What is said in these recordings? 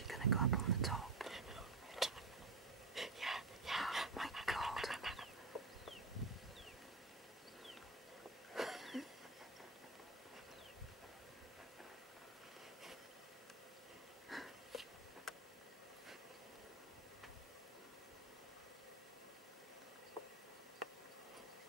Is going to go up on the top? yeah, yeah. My god.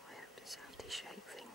I anti-shake thing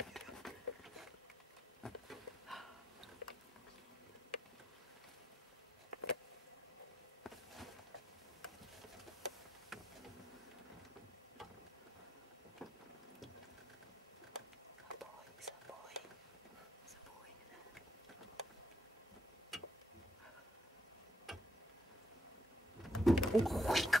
おっ